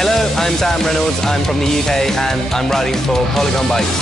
Hello, I'm Sam Reynolds. I'm from the UK and I'm riding for Polygon Bikes.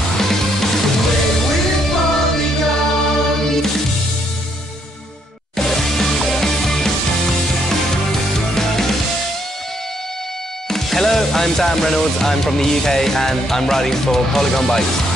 Hello, I'm Sam Reynolds. I'm from the UK and I'm riding for Polygon Bikes.